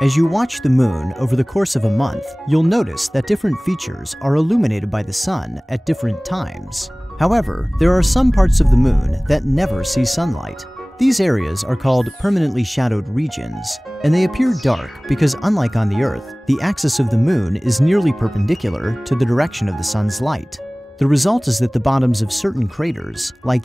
As you watch the moon over the course of a month, you'll notice that different features are illuminated by the sun at different times. However, there are some parts of the moon that never see sunlight. These areas are called permanently shadowed regions, and they appear dark because unlike on the Earth, the axis of the moon is nearly perpendicular to the direction of the sun's light. The result is that the bottoms of certain craters, like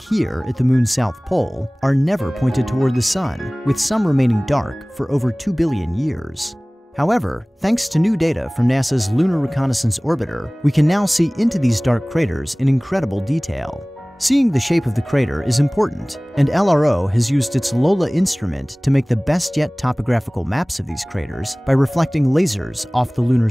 here at the moon's south pole, are never pointed toward the sun, with some remaining dark for over 2 billion years. However, thanks to new data from NASA's Lunar Reconnaissance Orbiter, we can now see into these dark craters in incredible detail. Seeing the shape of the crater is important, and LRO has used its LOLA instrument to make the best yet topographical maps of these craters by reflecting lasers off the lunar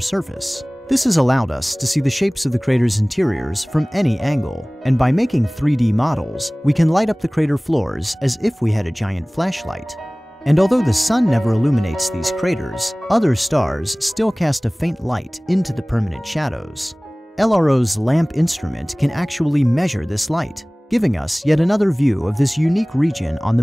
surface. This has allowed us to see the shapes of the crater's interiors from any angle, and by making 3D models, we can light up the crater floors as if we had a giant flashlight. And although the sun never illuminates these craters, other stars still cast a faint light into the permanent shadows. LRO's LAMP instrument can actually measure this light, giving us yet another view of this unique region on the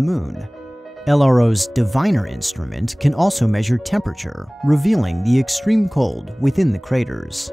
moon. LRO's Diviner instrument can also measure temperature, revealing the extreme cold within the craters.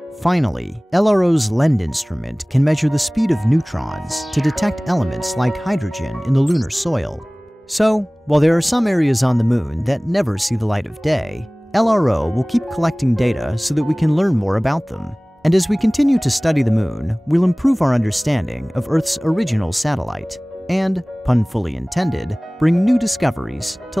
Finally, LRO's LEND instrument can measure the speed of neutrons to detect elements like hydrogen in the lunar soil. So, while there are some areas on the moon that never see the light of day, LRO will keep collecting data so that we can learn more about them. And as we continue to study the moon, we'll improve our understanding of Earth's original satellite and, pun fully intended, bring new discoveries to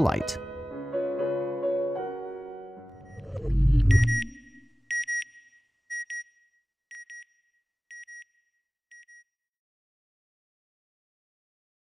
light.